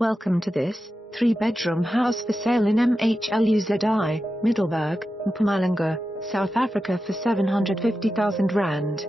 Welcome to this three-bedroom house for sale in MHLUZI, Middelburg, Mpumalanga, South Africa for 750,000 rand.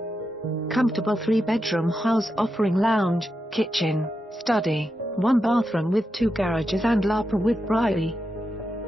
Comfortable three-bedroom house offering lounge, kitchen, study, one bathroom with two garages and lapa with braai.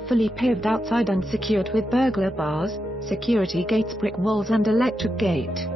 Fully paved outside and secured with burglar bars, security gates brick walls and electric gate.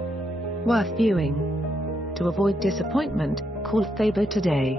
Worth viewing. To avoid disappointment, call Thabo today.